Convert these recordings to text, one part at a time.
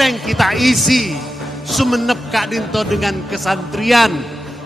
ngereng kita isi sumenep Kak Dinto dengan kesantrian.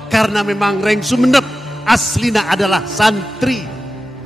Karena memang reng sumenep aslina adalah santri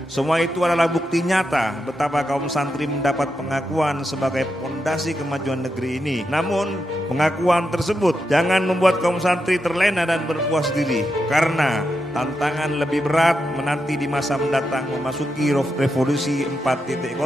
semua itu adalah bukti nyata betapa kaum santri mendapat pengakuan sebagai pondasi kemajuan negeri ini. Namun, pengakuan tersebut jangan membuat kaum santri terlena dan berpuas diri karena tantangan lebih berat menanti di masa mendatang memasuki revolusi 4.0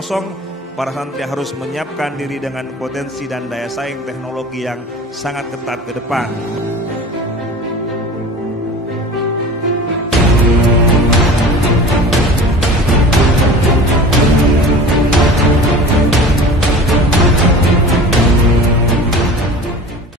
para santri harus menyiapkan diri dengan potensi dan daya saing teknologi yang sangat ketat ke depan.